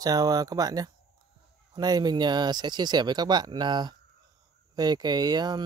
Chào à, các bạn nhé. Hôm nay mình à, sẽ chia sẻ với các bạn là về cái à,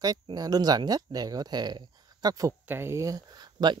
cách đơn giản nhất để có thể khắc phục cái bệnh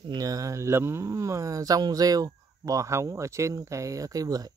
lấm rong rêu bò hóng ở trên cái cây bưởi.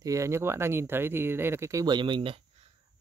Thì như các bạn đang nhìn thấy thì đây là cái cây bưởi nhà mình này.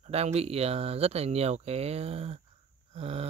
Nó đang bị rất là nhiều cái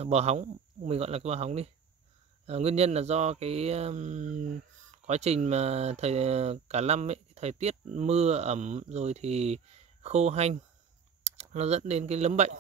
bò hóng, mình gọi là cái bò hóng đi. Nguyên nhân là do cái quá trình mà thời cả năm ấy thời tiết mưa ẩm rồi thì khô hanh nó dẫn đến cái lấm bệnh.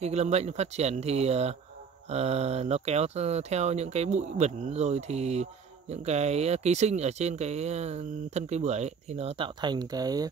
Khi cái lấm bệnh phát triển thì uh, nó kéo theo những cái bụi bẩn rồi thì những cái ký sinh ở trên cái ờ, thân cây bưởi ấy, thì nó tạo thành cái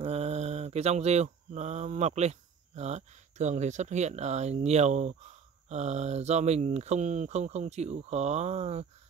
uh, cái rong rêu nó mọc lên. Đó thường thì xuất hiện ở nhiều uh, do mình không không không chịu khó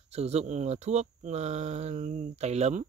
sử dụng thuốc uh, tẩy lấm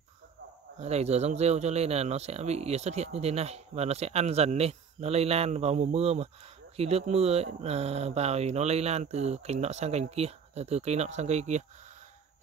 tẩy rửa rong rêu cho nên là nó sẽ bị xuất hiện như thế này và nó sẽ ăn dần lên. Nó lây lan vào mùa mưa mà. Khi nước mưa ấy, à, vào thì nó lây lan từ cành nọ sang cành kia à, từ cây nọ sang cây kia.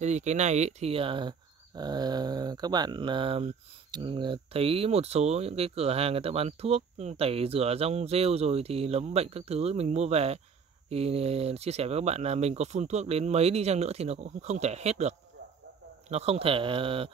Thế thì cái này ấy, thì à, à, các bạn à, thấy một số những cái cửa hàng người ta bán thuốc tẩy rửa rong rêu rồi thì lấm bệnh các thứ mình mua về thì à, chia sẻ với các bạn là mình có phun thuốc đến mấy đi chăng nữa thì nó cũng không thể hết được. Nó không thể à,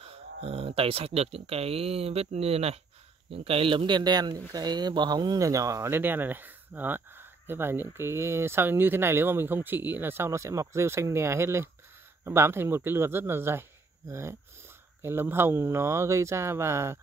Ờ, tẩy sạch được những cái vết như thế này những cái lấm đen đen những cái bò hóng nhỏ nhỏ đen đen này này. Đó. Thế và những cái sau như thế này nếu mà mình không trị là sau nó sẽ mọc rêu xanh nè hết lên. Nó bám thành một cái lượt rất là dày. Đấy. cái lấm hồng nó gây ra và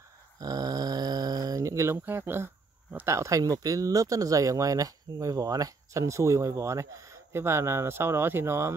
uh, những cái lấm khác nữa. Nó tạo thành một cái lớp rất là dày ở ngoài này ngoài vỏ này sần sùi ngoài vỏ này. Thế và là sau đó thì nó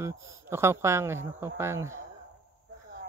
nó khoang khoang này nó khoang khoang này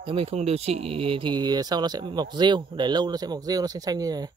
nếu mình không điều trị thì sau nó sẽ mọc rêu để lâu nó sẽ mọc rêu nó xanh xanh như này.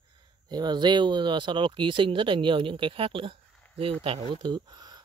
Thế mà rêu và sau đó nó ký sinh rất là nhiều những cái khác nữa rêu tảo các thứ.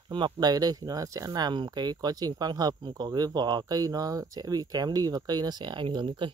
Nó mọc đầy đây thì nó sẽ làm cái quá trình quang hợp của cái vỏ cây nó sẽ bị kém đi và cây nó sẽ ảnh hưởng đến cây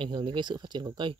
ảnh hưởng đến cái sự phát triển của cây.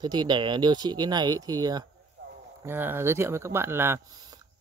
Thế thì để điều trị cái này thì à, à, giới thiệu với các bạn là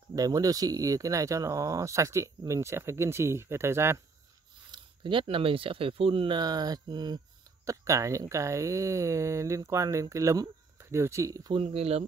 để muốn điều trị cái này cho nó sạch chị mình sẽ phải kiên trì về thời gian thứ nhất là mình sẽ phải phun uh, tất cả những cái liên quan đến cái lấm phải điều trị phun cái lấm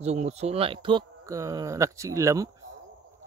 dùng một số loại thuốc uh, đặc trị lấm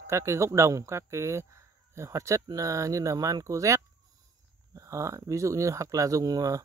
các cái gốc đồng các cái hoạt chất uh, như là mancozet, đó, ví dụ như hoặc là dùng ờ,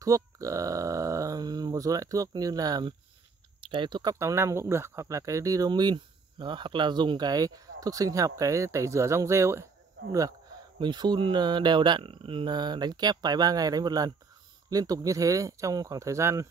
thuốc ờ, một số loại thuốc như là cái thuốc cóc 85 cũng được hoặc là cái ridomin đó hoặc là dùng cái thuốc sinh học cái tẩy rửa rong rêu ấy cũng được mình phun ờ, đều đặn ờ, đánh kép vài ba ngày đánh một lần. Liên tục như thế trong khoảng thời gian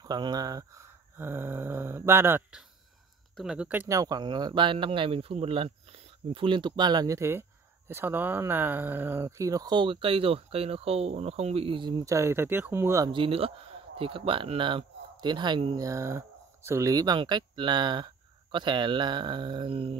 khoảng ờ, uh, 3 đợt. Tức là cứ cách nhau khoảng 3 năm ngày mình phun một lần. Mình phun liên tục 3 lần như thế. Thế sau đó là khi nó khô cái cây rồi cây nó khô nó không bị trời thời tiết không mưa ẩm gì nữa thì các bạn uh, tiến hành uh, xử lý bằng cách là có thể là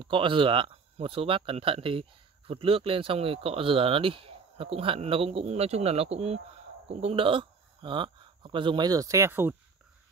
cọ rửa. Một số bác cẩn thận thì phụt nước lên xong rồi cọ rửa nó đi. Nó cũng hạn nó cũng cũng nói chung là nó cũng cũng cũng đỡ. Đó. Hoặc là dùng máy rửa xe phụt.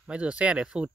Máy rửa xe để phụt.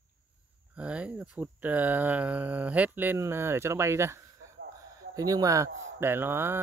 Đấy, phụt uh, hết lên ờ, để cho nó bay ra. Thế nhưng mà để nó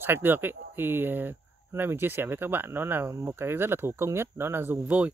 sạch được ấy thì hôm nay mình chia sẻ với các bạn đó là một cái rất là thủ công nhất đó là dùng vôi.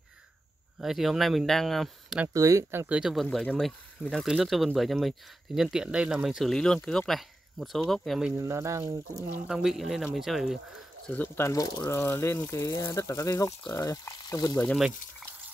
Đấy, thì hôm nay mình đang ờ, đang tưới đang tưới cho vườn bưởi nhà mình. Mình đang tưới nước cho vườn bưởi nhà mình. Thì nhân tiện đây là mình xử lý luôn cái gốc này một số gốc nhà mình nó đang cũng đang bị nên là mình sẽ phải sử dụng toàn bộ ờ, lên cái, tất cả các cái gốc ờ, trong vườn bưởi nhà mình.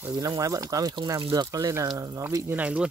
Bởi vì năm ngoái bận quá mình không làm được nên là nó bị như này luôn.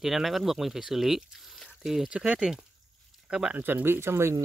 Thì năm nay bắt buộc mình phải xử lý. Thì trước hết thì các bạn chuẩn bị cho mình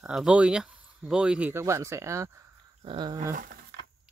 ờ, vôi nhé vôi thì các bạn sẽ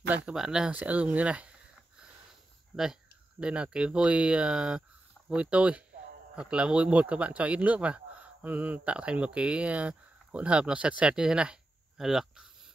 đây, các bạn sẽ dùng như này. Đây đây là cái vôi vôi tôi hoặc là vôi bột các bạn cho ít nước vào tạo thành một cái ờ, hỗn hợp nó sệt sệt như thế này là được.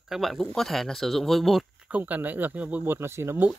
Các bạn cũng có thể là sử dụng vôi bột không cần đấy được nhưng mà vôi bột nó xì nó bụi.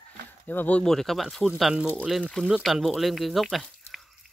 Nếu mà vôi bột thì các bạn phun toàn bộ lên phun nước toàn bộ lên cái gốc này.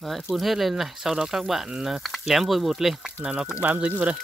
Đấy, phun hết lên này sau đó các bạn ờ, lém vôi bột lên là nó cũng bám dính vào đây.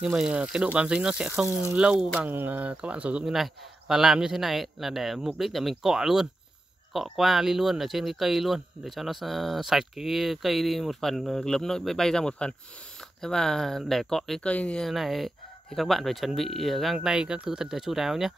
Nhưng mà ờ, cái độ bám dính nó sẽ không lâu bằng các bạn sử dụng như này. Và làm như thế này là để mục đích là mình cọ luôn. Cọ qua đi luôn ở trên cái cây luôn để cho nó sạch cái cây đi một phần lấm nó bay ra một phần thế và để cọ cái cây này thì các bạn phải chuẩn bị ờ, găng tay các thứ thật là chu đáo nhé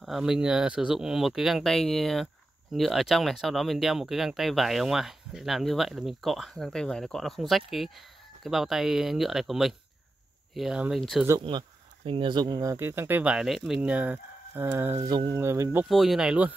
à, ờ, mình ờ, sử dụng một cái găng tay nhựa ở trong này sau đó mình đeo một cái găng tay vải ở ngoài để làm như vậy để mình cọ. Găng tay vải để cọ nó không rách cái cái bao tay nhựa này của mình. Thì mình sử dụng mình dùng cái găng tay vải đấy mình dùng mình bốc vôi như này luôn.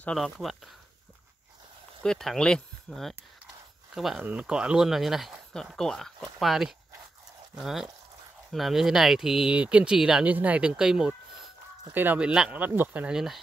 Sau đó các bạn quyết thẳng lên. Đấy. Các bạn cọ luôn là như này. Các bạn cọ cọ qua đi đấy. Làm như thế này thì kiên trì làm như thế này từng cây một. Cây nào bị lặng nó bắt buộc phải làm như này.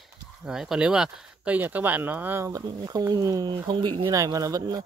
Đấy còn nếu mà cây nhà các bạn nó vẫn không không bị như này mà nó vẫn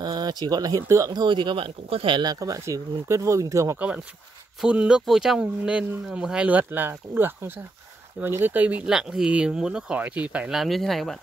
uh, chỉ gọi là hiện tượng thôi thì các bạn cũng có thể là các bạn chỉ quyết vôi bình thường hoặc các bạn phun nước vôi trong nên một hai lượt là cũng được không sao. Nhưng mà những cái cây bị lặng thì muốn nó khỏi thì phải làm như thế này các bạn.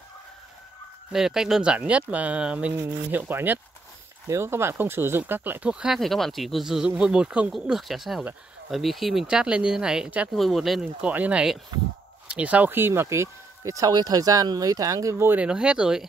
Đây là cách đơn giản nhất mà mình hiệu quả nhất nếu các bạn không sử dụng các loại thuốc khác thì các bạn chỉ sử dụng vôi bột không cũng được, chả sao cả. Bởi vì khi mình chát lên như thế này, chát cái vôi bột lên mình cọ như này thì sau khi mà cái cái, sau cái thời gian mấy tháng cái vôi này nó hết rồi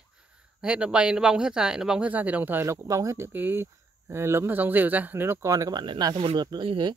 hết, nó bay, nó bong hết ra nó bong hết ra thì đồng thời nó cũng bong hết những cái ờ, lấm và rong rêu ra. Nếu nó còn thì các bạn lại làm thêm một lượt nữa như thế.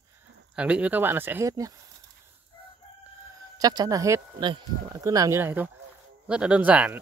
Khẳng định với các bạn là sẽ hết nhé. Chắc chắn là hết. Đây, các bạn cứ làm như này thôi. Rất là đơn giản,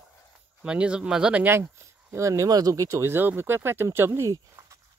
mà như, mà rất là nhanh nhưng mà nếu mà dùng cái chổi dơ với quét quét chấm chấm thì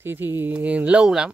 thì thì lâu lắm.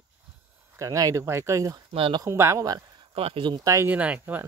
Cả ngày được vài cây thôi mà nó không bám các bạn. Các bạn phải dùng tay như này các bạn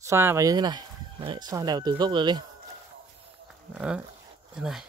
xoa vào như thế này. Đấy, xoa đều từ gốc rồi lên. Đó, thế này.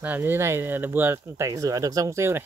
Làm như thế này là vừa tẩy rửa được rong rêu này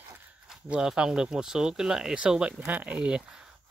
vừa phòng được một số cái loại sâu bệnh hại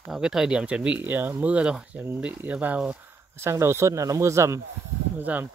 vào cái thời điểm chuẩn bị ờ, mưa rồi chuẩn bị vào sang đầu xuân là nó mưa dầm mưa dầm.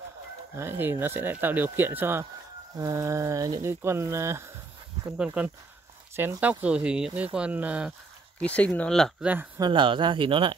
Đấy, thì nó sẽ lại tạo điều kiện cho à, những cái con ờ, con con con xén tóc rồi thì những cái con ờ, ký sinh nó lở ra nó lở ra thì nó lại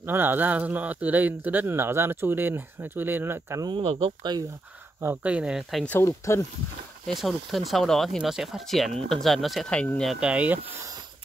nó nở ra nó từ đây từ đất nở ra nó chui lên nó chui lên nó lại cắn vào gốc cây vào cây này thành sâu đục thân. Cái sâu đục thân sau đó thì nó sẽ phát triển dần dần nó sẽ thành cái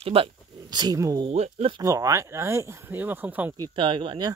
cái bệnh xì mù ấy, lứt vỏ ấy. đấy nếu mà không phòng kịp thời các bạn nhé.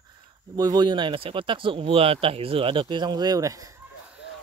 Bôi vôi như này là sẽ có tác dụng vừa tẩy rửa được cái rong rêu này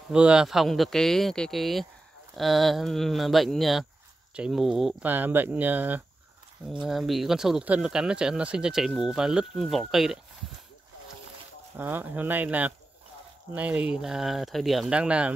vừa phòng được cái cái cái uh, bệnh uh, chảy mủ và bệnh uh, bị con sâu đục thân nó cắn nó nó sinh ra chảy mủ và lứt vỏ cây đấy. Đó hôm nay là hôm nay thì là thời điểm đang là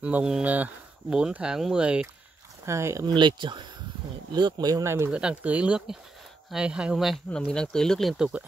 mùng 4 tháng 12 âm lịch rồi. Nước mấy hôm nay mình vẫn đang tưới nước nhé. Hai hai hôm nay là mình đang tưới nước liên tục ấy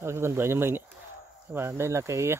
cho cái vườn bưởi nhà mình ấy. và đây là cái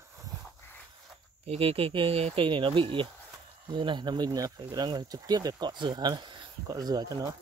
cái cái cái cái, cái cây này nó bị như này là mình phải đang trực tiếp để cọ rửa này cọ rửa cho nó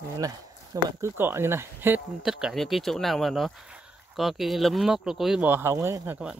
như thế này. Các bạn cứ cọ như này hết tất cả những cái chỗ nào mà nó có cái lấm mốc nó có cái bò hóng ấy là các bạn.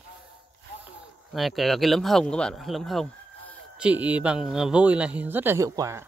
Này kể cả cái lấm hồng các bạn lấm hồng trị bằng vôi này rất là hiệu quả.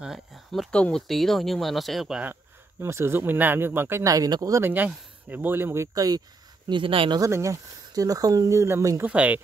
Đấy, mất công một tí thôi nhưng mà nó sẽ hiệu quả. Nhưng mà sử dụng mình làm nhưng bằng cách này thì nó cũng rất là nhanh. Để bôi lên một cái cây như thế này nó rất là nhanh. Chứ nó không như là mình cứ phải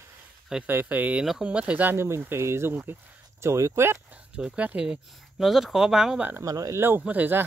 phải phải phải nó không mất thời gian như mình phải dùng cái chổi quét. Chổi quét thì nó rất khó bám các bạn mà nó lại lâu mất thời gian.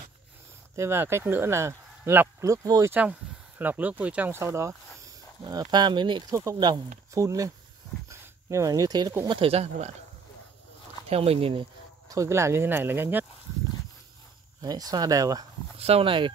Thế và cách nữa là lọc nước vôi trong lọc nước vôi trong sau đó ờ, pha mấy lị thuốc cốc đồng phun lên. Nhưng mà như thế nó cũng mất thời gian các bạn theo mình thì thôi cứ làm như thế này là nhanh nhất. Đấy, xoa đều vào. Sau này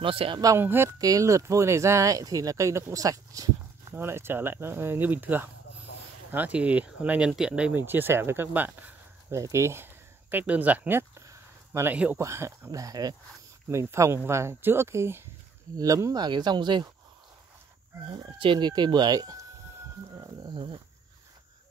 nó sẽ bong hết cái lượt vôi này ra ấy, thì là cây nó cũng sạch. Nó lại trở lại nó ờ, như bình thường đó thì hôm nay nhân tiện đây mình chia sẻ với các bạn về cái cách đơn giản nhất mà lại hiệu quả để mình phòng và chữa cái lấm và cái rong rêu trên cái cây bưởi.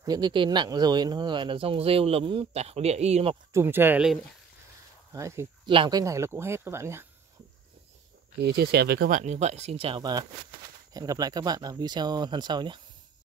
Những cái cây nặng rồi nó gọi là rong rêu lấm tảo địa y nó mọc chùm chè lên ấy. Đấy, thì làm cách này là cũng hết các bạn nhé. Thì chia sẻ với các bạn như vậy. Xin chào và hẹn gặp lại các bạn ở video lần sau nhé.